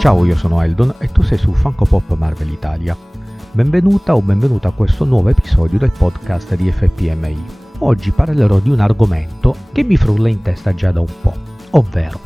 Ciao, io sono Eldon e tu sei su Funko Pop Marvel Italia. Benvenuta o benvenuta a questo nuovo episodio del podcast di FPMI. Oggi parlerò di un argomento che mi frulla in testa già da un po', ovvero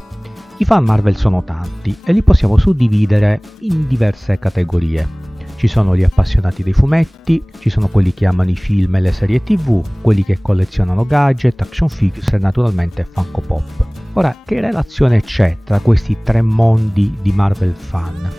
i fan Marvel sono tanti e li possiamo suddividere in diverse categorie. Ci sono gli appassionati dei fumetti, ci sono quelli che amano i film e le serie tv, quelli che collezionano gadget, action figures e naturalmente Funko Pop. Ora, che relazione c'è tra questi tre mondi di Marvel fan?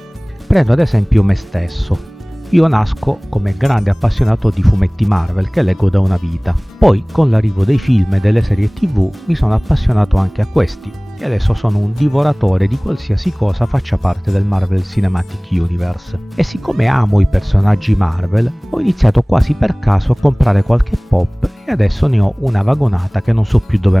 Prendo ad esempio me stesso. Io nasco come grande appassionato di fumetti Marvel che leggo da una vita. Poi, con l'arrivo dei film e delle serie tv, mi sono appassionato anche a questi e adesso sono un divoratore di qualsiasi cosa faccia parte del Marvel Cinematic Universe. E siccome amo i personaggi Marvel, ho iniziato quasi per caso a comprare qualche pop e adesso ne ho una vagonata che non so più dove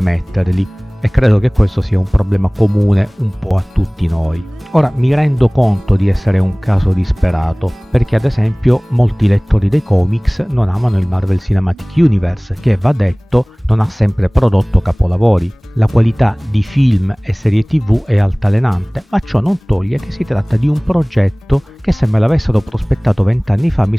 metterli. E credo che questo sia un problema comune un po' a tutti noi. Ora mi rendo conto di essere un caso disperato, perché ad esempio molti lettori dei comics non amano il Marvel Cinematic Universe, che va detto non ha sempre prodotto capolavori. La qualità di film e serie tv è altalenante, ma ciò non toglie che si tratta di un progetto che se me l'avessero prospettato vent'anni fa mi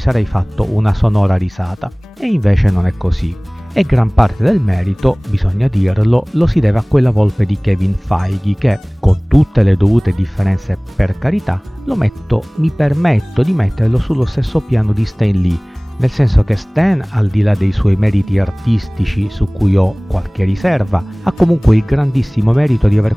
sarei fatto una sonora risata. E invece non è così e gran parte del merito, bisogna dirlo, lo si deve a quella volpe di Kevin Feige che, con tutte le dovute differenze per carità, lo metto, mi permetto di metterlo sullo stesso piano di Stan Lee, nel senso che Stan, al di là dei suoi meriti artistici su cui ho qualche riserva, ha comunque il grandissimo merito di aver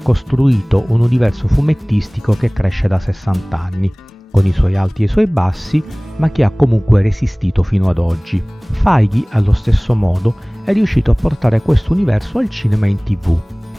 costruito un universo fumettistico che cresce da 60 anni con i suoi alti e i suoi bassi, ma che ha comunque resistito fino ad oggi. Feige, allo stesso modo, è riuscito a portare questo universo al cinema e in tv,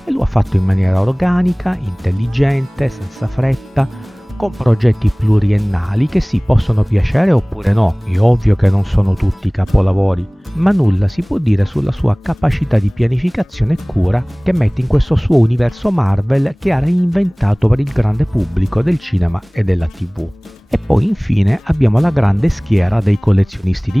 e lo ha fatto in maniera organica, intelligente, senza fretta, con progetti pluriennali che sì possono piacere oppure no, è ovvio che non sono tutti capolavori, ma nulla si può dire sulla sua capacità di pianificazione e cura che mette in questo suo universo Marvel che ha reinventato per il grande pubblico del cinema e della tv. E poi infine abbiamo la grande schiera dei collezionisti di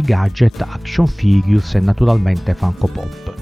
gadget, action figures e naturalmente Funko Pop.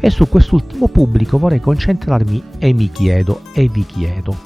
E su quest'ultimo pubblico vorrei concentrarmi e mi chiedo e vi chiedo,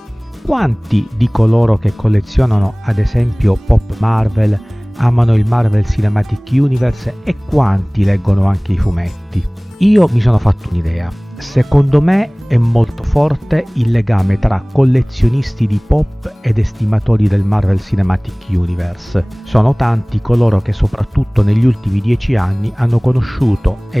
quanti di coloro che collezionano ad esempio Pop Marvel amano il Marvel Cinematic Universe e quanti leggono anche i fumetti. Io mi sono fatto un'idea. Secondo me è molto forte il legame tra collezionisti di pop ed estimatori del Marvel Cinematic Universe. Sono tanti coloro che soprattutto negli ultimi dieci anni hanno conosciuto e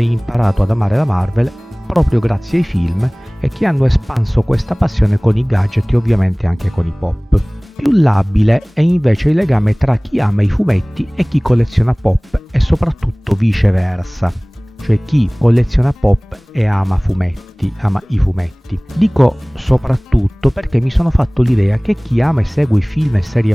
imparato ad amare la Marvel proprio grazie ai film e che hanno espanso questa passione con i gadget e ovviamente anche con i pop. Più labile è invece il legame tra chi ama i fumetti e chi colleziona pop e soprattutto viceversa, cioè chi colleziona pop e ama fumetti, ama i fumetti. Dico soprattutto perché mi sono fatto l'idea che chi ama e segue i film e serie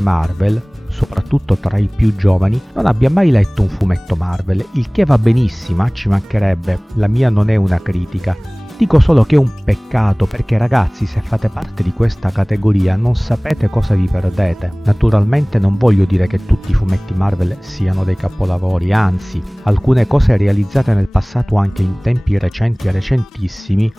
Marvel, soprattutto tra i più giovani, non abbia mai letto un fumetto Marvel, il che va benissimo, ci mancherebbe, la mia non è una critica, Dico solo che è un peccato perché ragazzi se fate parte di questa categoria non sapete cosa vi perdete. Naturalmente non voglio dire che tutti i fumetti Marvel siano dei capolavori, anzi alcune cose realizzate nel passato anche in tempi recenti e recentissimi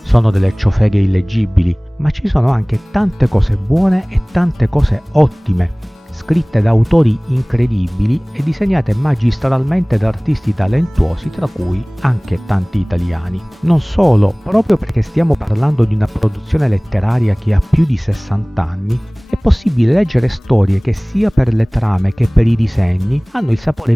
sono delle ciofeghe illeggibili, ma ci sono anche tante cose buone e tante cose ottime scritte da autori incredibili e disegnate magistralmente da artisti talentuosi, tra cui anche tanti italiani. Non solo, proprio perché stiamo parlando di una produzione letteraria che ha più di 60 anni, è possibile leggere storie che sia per le trame che per i disegni hanno il sapore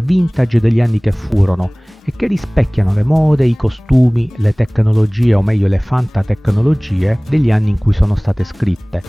vintage degli anni che furono e che rispecchiano le mode, i costumi, le tecnologie o meglio le fantatecnologie degli anni in cui sono state scritte.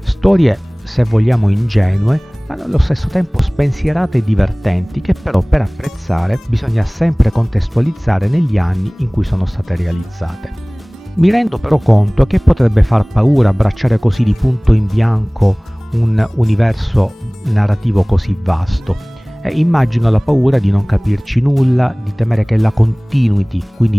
Storie, se vogliamo, ingenue, ma allo stesso tempo spensierate e divertenti che però per apprezzare bisogna sempre contestualizzare negli anni in cui sono state realizzate. Mi rendo però conto che potrebbe far paura abbracciare così di punto in bianco un universo narrativo così vasto eh, immagino la paura di non capirci nulla, di temere che la continuity, quindi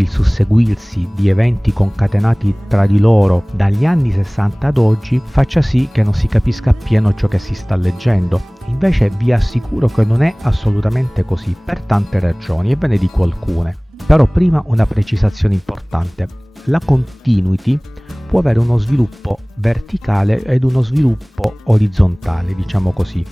il susseguirsi di eventi concatenati tra di loro dagli anni 60 ad oggi, faccia sì che non si capisca appieno ciò che si sta leggendo. Invece vi assicuro che non è assolutamente così, per tante ragioni, e ve ne dico alcune. Però prima una precisazione importante. la continuity può avere uno sviluppo verticale ed uno sviluppo orizzontale, diciamo così.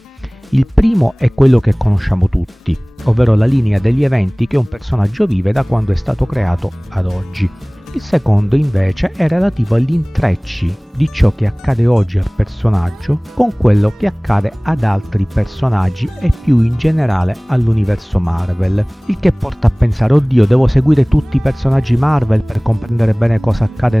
Il primo è quello che conosciamo tutti, ovvero la linea degli eventi che un personaggio vive da quando è stato creato ad oggi. Il secondo invece è relativo agli intrecci di ciò che accade oggi al personaggio con quello che accade ad altri personaggi e più in generale all'universo Marvel. Il che porta a pensare, oddio, devo seguire tutti i personaggi Marvel per comprendere bene cosa accade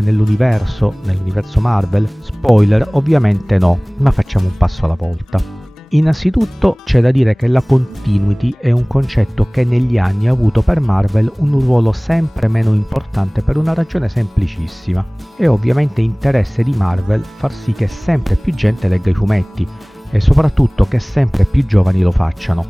nell'universo, nell'universo Marvel? Spoiler, ovviamente no, ma facciamo un passo alla volta. Innanzitutto c'è da dire che la continuity è un concetto che negli anni ha avuto per Marvel un ruolo sempre meno importante per una ragione semplicissima. È ovviamente interesse di Marvel far sì che sempre più gente legga i fumetti e soprattutto che sempre più giovani lo facciano.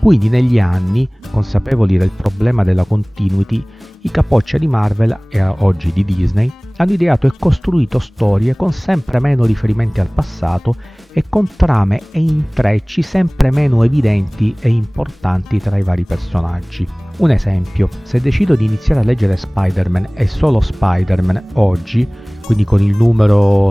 Quindi negli anni, consapevoli del problema della continuity, i capoccia di Marvel e oggi di Disney hanno ideato e costruito storie con sempre meno riferimenti al passato e con trame e intrecci sempre meno evidenti e importanti tra i vari personaggi. Un esempio, se decido di iniziare a leggere Spider-Man e solo Spider-Man oggi, quindi con il numero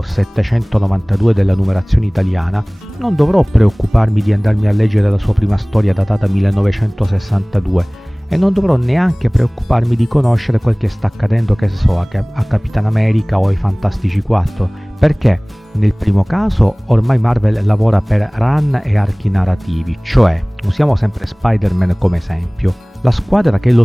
792 della numerazione italiana, non dovrò preoccuparmi di andarmi a leggere la sua prima storia datata 1962 e non dovrò neanche preoccuparmi di conoscere quel che sta accadendo, che so, a, a Capitan America o ai Fantastici 4, perché nel primo caso ormai Marvel lavora per run e archi narrativi, cioè usiamo sempre Spider-Man come esempio. La squadra che lo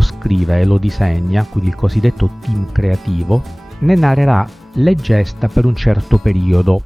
scrive e lo disegna, quindi il cosiddetto team creativo, ne narrerà le gesta per un certo periodo,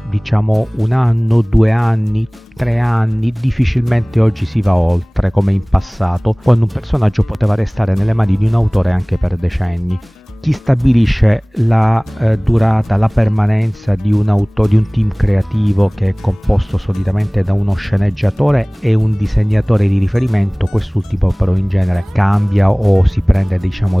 diciamo un anno, due anni, tre anni, difficilmente oggi si va oltre come in passato, quando un personaggio poteva restare nelle mani di un autore anche per decenni chi stabilisce la eh, durata, la permanenza di un, auto, di un team creativo che è composto solitamente da uno sceneggiatore e un disegnatore di riferimento, quest'ultimo però in genere cambia o si prende diciamo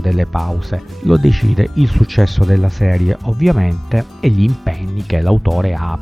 delle pause. Lo decide il successo della serie ovviamente e gli impegni che l'autore ha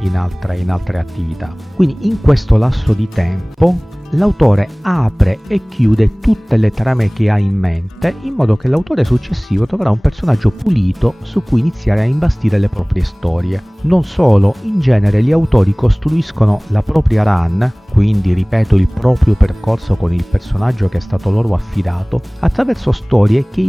in altre, in altre attività. Quindi in questo lasso di tempo l'autore apre e chiude tutte le trame che ha in mente in modo che l'autore successivo troverà un personaggio pulito su cui iniziare a imbastire le proprie storie. Non solo, in genere gli autori costruiscono la propria run, quindi ripeto il proprio percorso con il personaggio che è stato loro affidato, attraverso storie che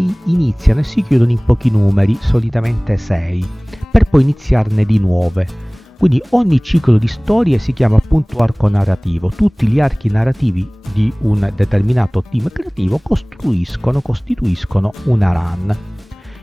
iniziano e si chiudono in pochi numeri, solitamente 6, per poi iniziarne di nuove quindi ogni ciclo di storie si chiama appunto arco narrativo. Tutti gli archi narrativi di un determinato team creativo costruiscono, costituiscono una run.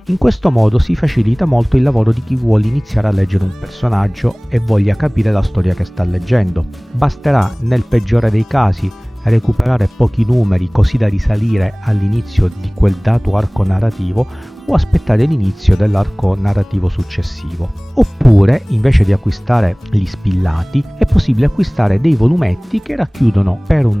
In questo modo si facilita molto il lavoro di chi vuole iniziare a leggere un personaggio e voglia capire la storia che sta leggendo. Basterà, nel peggiore dei casi, recuperare pochi numeri così da risalire all'inizio di quel dato arco narrativo o aspettare l'inizio dell'arco narrativo successivo. Oppure, invece di acquistare gli spillati, è possibile acquistare dei volumetti che racchiudono per un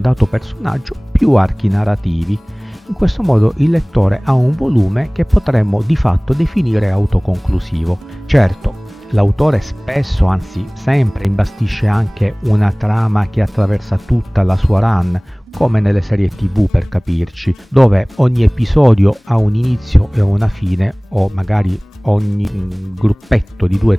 dato personaggio più archi narrativi. In questo modo il lettore ha un volume che potremmo di fatto definire autoconclusivo. Certo, L'autore spesso, anzi sempre, imbastisce anche una trama che attraversa tutta la sua run, come nelle serie tv per capirci, dove ogni episodio ha un inizio e una fine, o magari ogni mm, gruppetto di due o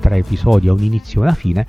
tre episodi ha un inizio e una fine,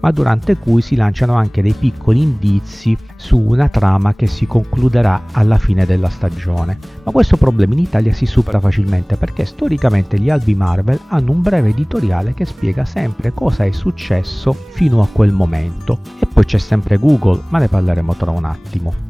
ma durante cui si lanciano anche dei piccoli indizi su una trama che si concluderà alla fine della stagione. Ma questo problema in Italia si supera facilmente perché storicamente gli albi Marvel hanno un breve editoriale che spiega sempre cosa è successo fino a quel momento. E poi c'è sempre Google, ma ne parleremo tra un attimo.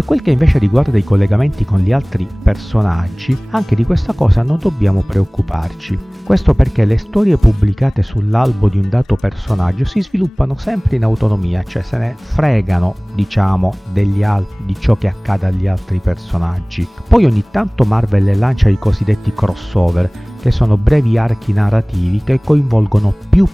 Per quel che invece riguarda i collegamenti con gli altri personaggi, anche di questa cosa non dobbiamo preoccuparci. Questo perché le storie pubblicate sull'albo di un dato personaggio si sviluppano sempre in autonomia, cioè se ne fregano, diciamo, al- di ciò che accade agli altri personaggi. Poi ogni tanto Marvel lancia i cosiddetti crossover, che sono brevi archi narrativi che coinvolgono più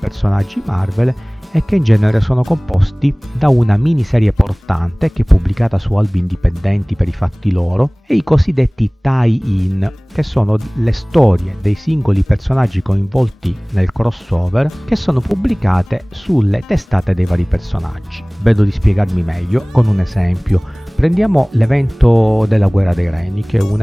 personaggi Marvel e che in genere sono composti da una miniserie portante che è pubblicata su albi indipendenti per i fatti loro e i cosiddetti tie-in che sono le storie dei singoli personaggi coinvolti nel crossover che sono pubblicate sulle testate dei vari personaggi. Vedo di spiegarmi meglio con un esempio prendiamo l'evento della Guerra dei Regni, che è un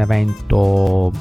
evento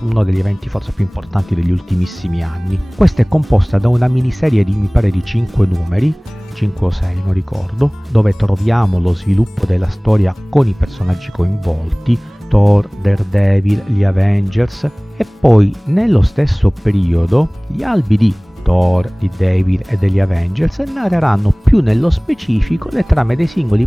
uno degli eventi forse più importanti degli ultimissimi anni. Questa è composta da una miniserie di mi pare di 5 numeri, 5 o 6 non ricordo, dove troviamo lo sviluppo della storia con i personaggi coinvolti, Thor, Daredevil, gli Avengers e poi nello stesso periodo gli albi di Thor, di David e degli Avengers narreranno più nello specifico le trame dei singoli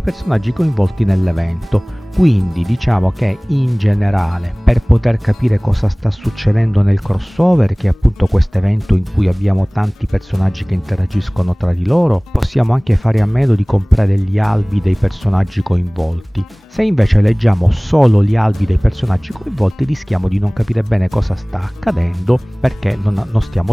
personaggi coinvolti nell'evento, quindi diciamo che in generale per poter capire cosa sta succedendo nel crossover, che è appunto questo evento in cui abbiamo tanti personaggi che interagiscono tra di loro, possiamo anche fare a meno di comprare gli albi dei personaggi coinvolti. Se invece leggiamo solo gli albi dei personaggi coinvolti rischiamo di non capire bene cosa sta accadendo perché non, non stiamo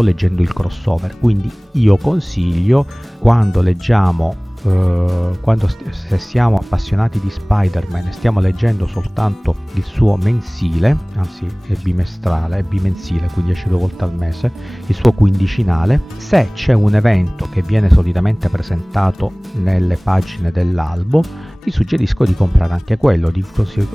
leggendo il crossover. Quindi io consiglio quando leggiamo Uh, quando se siamo appassionati di Spider-Man e stiamo leggendo soltanto il suo mensile, anzi è bimestrale, è bimensile, quindi esce due volte al mese, il suo quindicinale, se c'è un evento che viene solitamente presentato nelle pagine dell'albo, vi suggerisco di comprare anche quello, vi consiglio,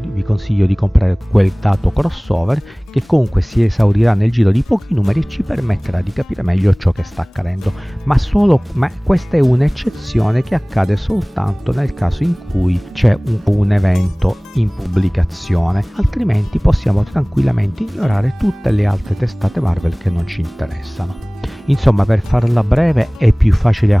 vi consiglio di comprare quel dato crossover che comunque si esaurirà nel giro di pochi numeri e ci permetterà di capire meglio ciò che sta accadendo, ma, solo, ma questa è un'eccezione che accade soltanto nel caso in cui c'è un, un evento in pubblicazione, altrimenti possiamo tranquillamente ignorare tutte le altre testate Marvel che non ci interessano. Insomma, per farla breve è più facile a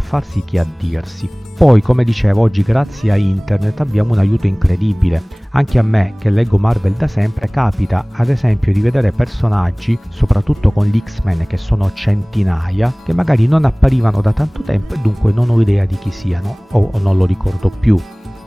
farsi che a dirsi. Poi, come dicevo, oggi grazie a internet abbiamo un aiuto incredibile. Anche a me, che leggo Marvel da sempre, capita ad esempio di vedere personaggi, soprattutto con gli X-Men che sono centinaia, che magari non apparivano da tanto tempo e dunque non ho idea di chi siano o non lo ricordo più.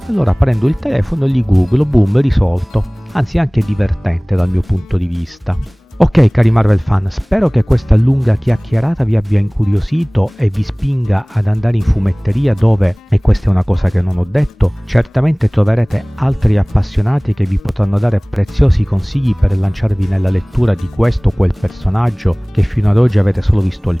Allora prendo il telefono e li googlo, boom, risolto. Anzi anche divertente dal mio punto di vista. Ok cari Marvel fan, spero che questa lunga chiacchierata vi abbia incuriosito e vi spinga ad andare in fumetteria dove, e questa è una cosa che non ho detto, certamente troverete altri appassionati che vi potranno dare preziosi consigli per lanciarvi nella lettura di questo o quel personaggio che fino ad oggi avete solo visto al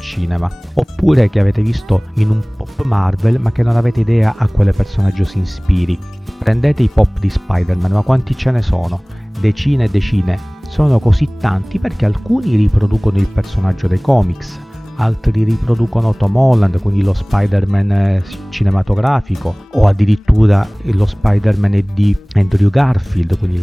cinema, oppure che avete visto in un pop Marvel ma che non avete idea a quale personaggio si ispiri. Prendete i pop di Spider-Man, ma quanti ce ne sono? Decine e decine sono così tanti perché alcuni riproducono il personaggio dei comics, altri riproducono Tom Holland, quindi lo Spider-Man eh, cinematografico, o addirittura lo Spider-Man di Andrew Garfield, quindi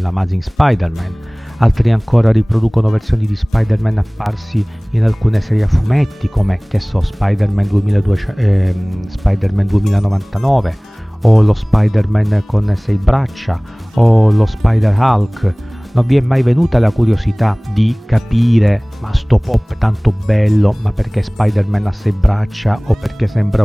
l'Amazing Spider-Man. Altri ancora riproducono versioni di Spider-Man apparsi in alcune serie a fumetti, come che so, Spider-Man, 2200, eh, Spider-Man 2099, o lo Spider-Man con sei braccia, o lo Spider-Hulk. Non vi è mai venuta la curiosità di capire ma sto pop è tanto bello ma perché Spider-Man ha sei braccia? O perché sembra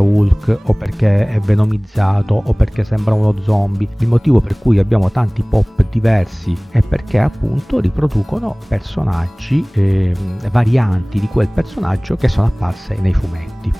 Hulk? O perché è venomizzato? O perché sembra uno zombie? Il motivo per cui abbiamo tanti pop diversi è perché appunto riproducono personaggi eh, varianti di quel personaggio che sono apparse nei fumetti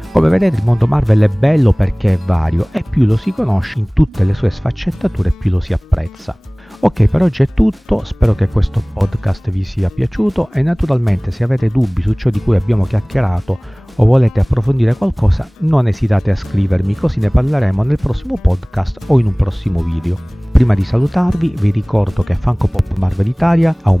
come vedete il mondo Marvel è bello perché è vario e più lo si conosce in tutte le sue sfaccettature più lo si apprezza. Ok, per oggi è tutto, spero che questo podcast vi sia piaciuto e naturalmente se avete dubbi su ciò di cui abbiamo chiacchierato o volete approfondire qualcosa non esitate a scrivermi così ne parleremo nel prossimo podcast o in un prossimo video. Prima di salutarvi vi ricordo che Funko Pop Marvel Italia ha un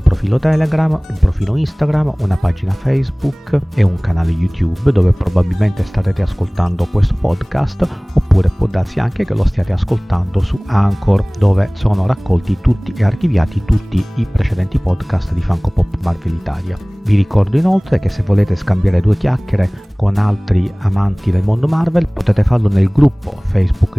profilo Telegram, un profilo Instagram, una pagina Facebook e un canale YouTube dove probabilmente starete ascoltando questo podcast oppure può darsi anche che lo stiate ascoltando su Anchor dove sono raccolti tutti e archiviati tutti i precedenti podcast di Funko Pop Marvel Italia. Vi ricordo inoltre che se volete scambiare due chiacchiere con altri amanti del mondo Marvel potete farlo nel gruppo Facebook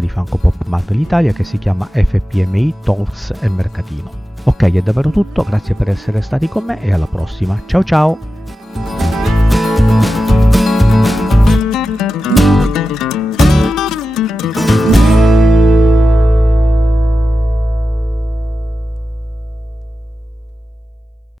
di Funko Pop Marvel Italia che si chiama FPMI Talks e Mercatino. Ok, è davvero tutto, grazie per essere stati con me e alla prossima. Ciao ciao!